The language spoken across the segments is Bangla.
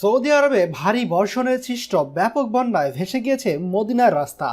সৌদি আরবে ভারী বর্ষণের সৃষ্ট ব্যাপক বন্যায় ভেসে গিয়েছে মদিনার রাস্তা।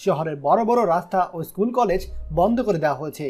শহরের বড় বড় রাস্তা ও স্কুল কলেজ বন্ধ করে দেওয়া হয়েছে।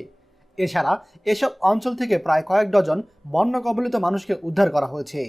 এছাড়া এসব অঞ্চল থেকে প্রায় কয়েক ডজন বন্যা কবলিত মানুষকে উদ্ধার করা হয়েছে।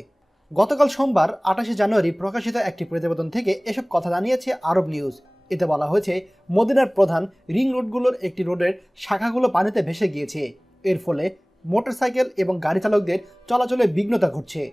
গতকাল সোমবার আঠাশে জানুয়ারি প্রকাশিত একটি প্রতিবেদন থেকে এসব কথা জানিয়েছে আরব নিউজ। এতে বলা হয়েছে, মদিনার প্রধান রিং রোডগুলোর একটি রোডের শাখাগুলো পানিতে ভেসে গিয়েছে। এর ফলে মোটরসাইকেল এবং গাড়ি চালকদের চলাচলে বিঘ্নতা ঘটছে।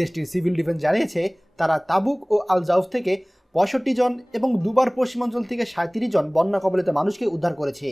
দেশটির সিভিল ডিফেন্স জানিয়েছে, তারা তাবুক ও আল জাউফ থেকে পঁয়ষট্টি জন এবং দুবার পশ্চিমাঞ্চল থেকে সাঁত্রিশ জন বন্যা কবলিত মানুষকে উদ্ধার করেছে।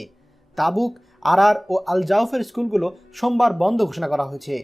তাবুক, আরার ও আল জাউফের স্কুলগুলো সোমবার বন্ধ ঘোষণা করা হয়েছে।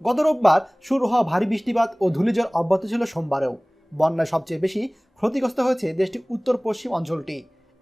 গত রোববার শুরু হওয়া ভারী বৃষ্টিপাত ও ধূলিঝড় অব্যাহত ছিল সোমবারেও। বন্যায় সবচেয়ে বেশি ক্ষতিগ্রস্ত হয়েছে দেশটির উত্তর পশ্চিম অঞ্চলটি।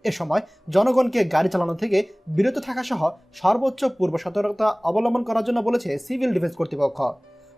এ সময় জনগণকে গাড়ি চালানো থেকে বিরত থাকা সহ সর্বোচ্চ পূর্ব সতর্কতা অবলম্বন করার জন্য বলেছে সিভিল ডিফেন্স কর্তৃপক্ষ।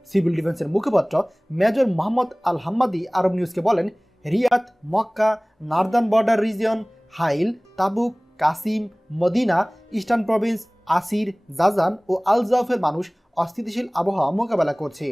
সিভিল ডিফেন্সের মুখপাত্র মেজর মোহাম্মদ আল হাম্মাদি আরব নিউজকে বলেন, Riyadh, Mecca northern border region, Hail, Tabuk, Qassim, Medina, eastern province, Asir, Jazan ও আল জাউফের মানুষ অস্থিতিশীল আবহাওয়া মোকাবেলা করছে।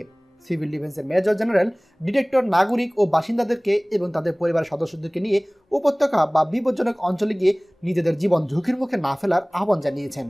সিভিল ডিফেন্সের মেজর জেনারেল ডিরেক্টর নাগরিক ও বাসিন্দাদেরকে এবং তাদের পরিবারের সদস্যদেরকে নিয়ে উপত্যকা বা বিপজ্জনক অঞ্চলে গিয়ে নিজেদের জীবন ঝুঁকির মুখে না ফেলার আহ্বান জানিয়েছেন।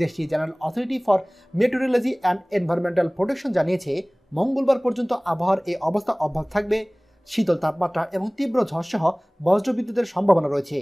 দেশটির general authority for meteorology and environmental protection জানিয়েছে, মঙ্গলবার পর্যন্ত আবহাওয়ার এই অবস্থা অব্যাহত থাকবে। শীতল তাপমাত্রা এবং তীব্র ঝড়সহ বজ্রবিদ্যুতের সম্ভাবনা রয়েছে।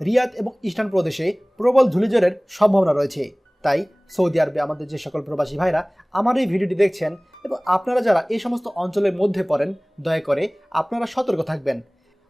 রিয়াদ এবং ইস্টার্ন প্রদেশে প্রবল ধূলিঝড়ের সম্ভাবনা রয়েছে। তাই সৌদি আরবে আমাদের যে সকল প্রবাসী ভাইরা আমার এই ভিডিওটি দেখছেন এবং আপনারা যারা এই সমস্ত অঞ্চলের মধ্যে পড়েন, দয়া করে আপনারা সতর্ক থাকবেন।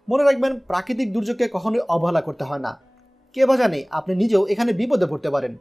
মনে রাখবেন, প্রাকৃতিক দুর্যোগকে কখনোই অবহেলা করতে হয় না। কে বা জানে, আপনি নিজেও এখানে বিপদে পড়তে পারেন।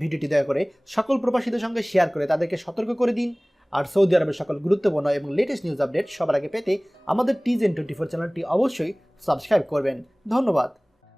ভিডিওটি দয়া করে সকল প্রবাসীদের সঙ্গে শেয়ার করে তাদেরকে সতর্ক করে দিন। আর সৌদি আরবের সকল গুরুত্বপূর্ণ এবং লেটেস্ট নিউজ আপডেট সবার আগে পেতে আমাদের টিজেন টোয়েন্টি ফোর চ্যানেলটি অবশ্যই সাবস্ক্রাইব করবেন। ধন্যবাদ।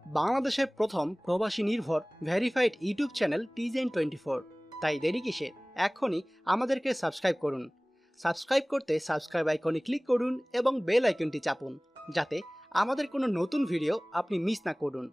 বাংলাদেশের প্রথম প্রবাসী নির্ভর ভেরিফাইড ইউটিউব চ্যানেল টিজেন টোয়েন্টি ফোর তাই দেরি কিসের এখনই আমাদেরকে সাবস্ক্রাইব করুন। সাবস্ক্রাইব করতে সাবস্ক্রাইব আইকনে ক্লিক করুন এবং বেল আইকনটি চাপুন, যাতে আমাদের কোনো নতুন ভিডিও আপনি মিস না করুন।